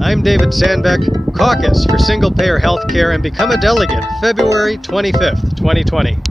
I'm David Sandbeck. Caucus for single payer health care and become a delegate February 25th, 2020.